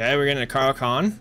Okay, we're getting a Carl Khan.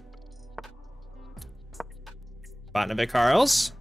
Botvinnik Carls.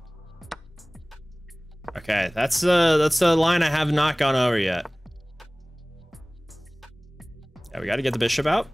Okay, that's the that's the line I have not gone over yet. Yeah, we got to get the bishop out.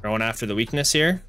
Going after the weakness here.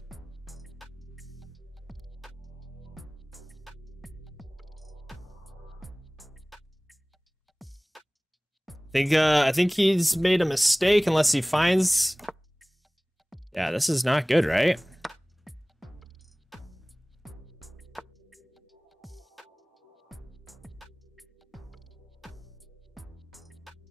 I think uh, I think he's made a mistake unless he finds. Yeah, this is not good, right?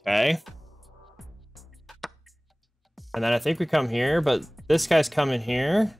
Okay. And then I think we come here, but this guy's coming here.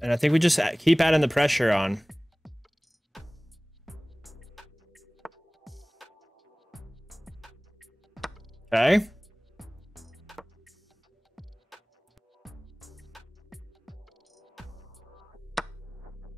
And I think we just keep adding the pressure on. Okay.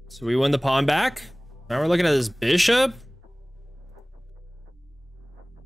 So we win the pawn back. Now we're looking at this bishop.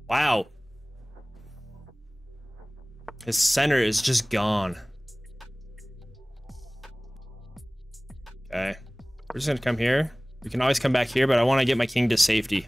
Wow. His center is just gone. Okay. We're just gonna come here. We can always come back here, but I want to get my king to safety.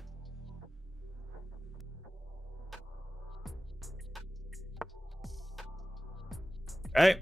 Okay.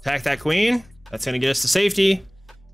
Attack that queen. That's gonna get us to safety.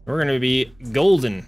We're gonna be golden.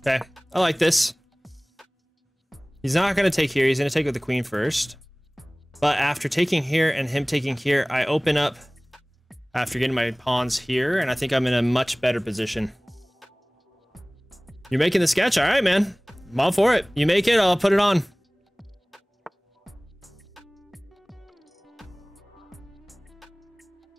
Okay, I like this. He's not going to take here. He's going to take with the queen first. But after taking here and him taking here, I open up after getting my pawns here, and I think I'm in a much better position. You're making the sketch? All right, man. I'm all for it. You make it, I'll put it on.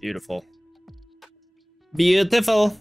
Beautiful. Beautiful.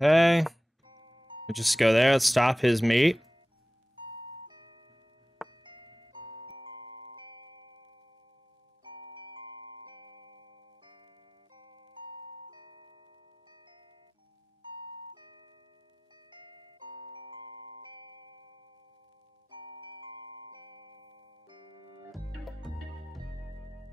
Okay. We'll just go there. Let's stop his mate.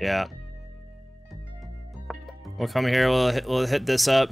Yeah. We'll come here, we'll hit, we'll hit this up.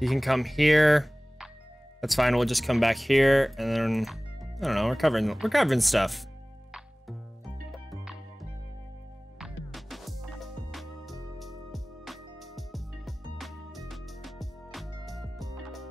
You can come here. That's fine, we'll just come back here, and then, I don't know, we're covering, we're covering stuff.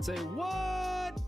Say what?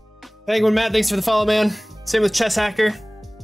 Penguin Matt, thanks for the follow, man. Same with Chess Hacker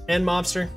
and Mobster.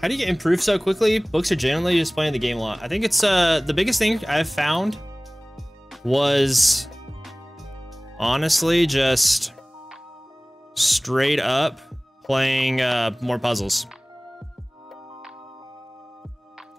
How do you get improved so quickly? Books are generally just playing the game a lot. I think it's uh the biggest thing I've found was honestly just straight up playing uh, more puzzles.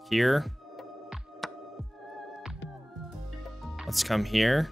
Here. Let's come here.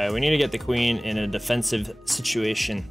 Alright, we need to get the queen in a defensive situation.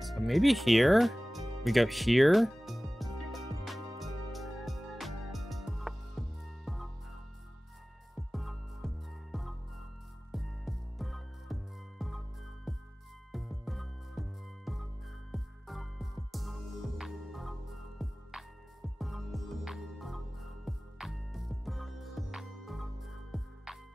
So maybe here? We go here?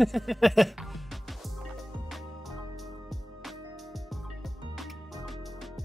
Okay,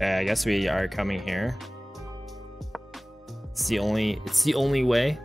uh, I guess we are coming here. It's the only it's the only way.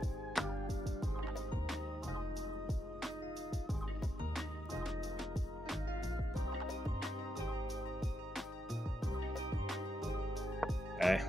Okay.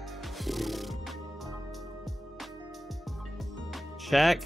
Check.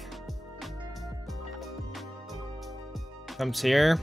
Comes here.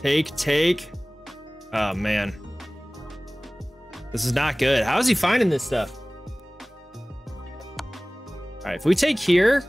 Take, take. Oh, man. This is not good. How is he finding this stuff? All right, if we take here,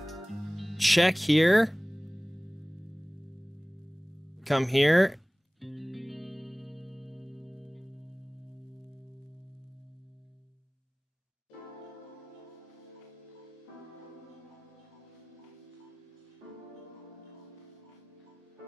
check here, come here.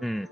Hmm.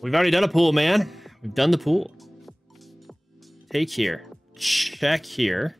We've already done a pool, man. We've done the pool. Take here. Check here.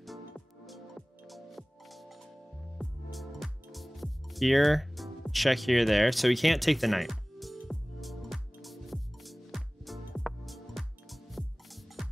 Here. Check here, there. So we can't take the knight.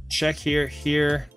Check here, here.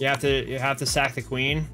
You have to you have to sack the queen.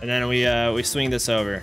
And then we uh we swing this over.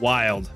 Wild.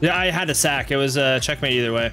Yeah, I had to sack. It was a uh, checkmate either way.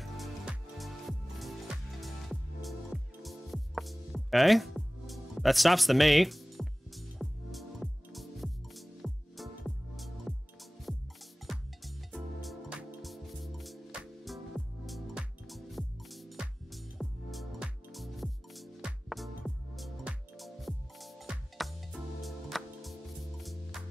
Okay. That stops the mate.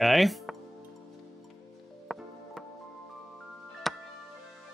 Okay.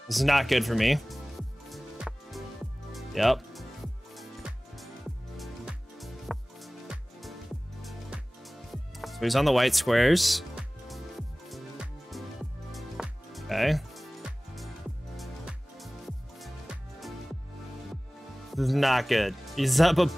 This is not good for me. Yep. So he's on the white squares. Okay. This is not good. He's up a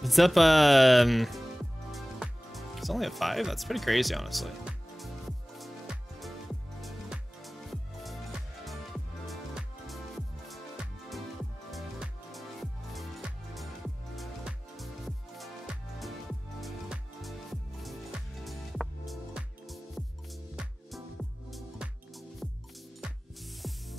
he's up um it's only a five? That's pretty crazy, honestly.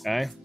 Okay.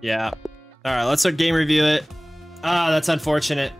Yeah. All right, let's game review it. Ah, that's unfortunate.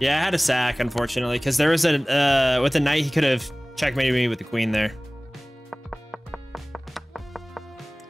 Yeah, I had a sack, unfortunately, because there was a, uh, with a knight, he could have checkmated me with the queen there.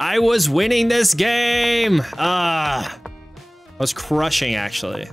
I was winning this game! Ah. I was crushing, actually.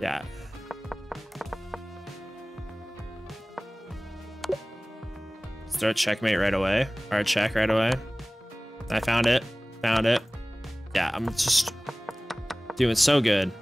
Yeah. Start checkmate right away. Or check right away. I found it. Found it. Yeah, I'm just doing so good.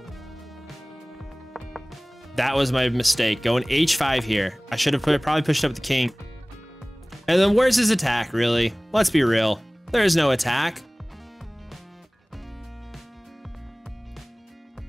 That was my mistake. Going h5 here. I should have put, probably pushed up the king. And then where's his attack, really? Let's be real. There is no attack.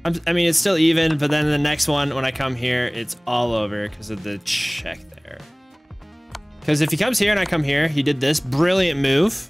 I'm, I mean, it's still even, but then the next one, when I come here, it's all over because of the check there. Because if he comes here and I come here, he did this brilliant move.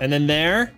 And then there,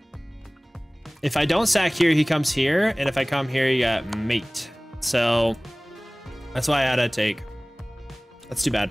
if I don't sack here, he comes here. And if I come here, you got mate. So that's why I had to take. That's too bad.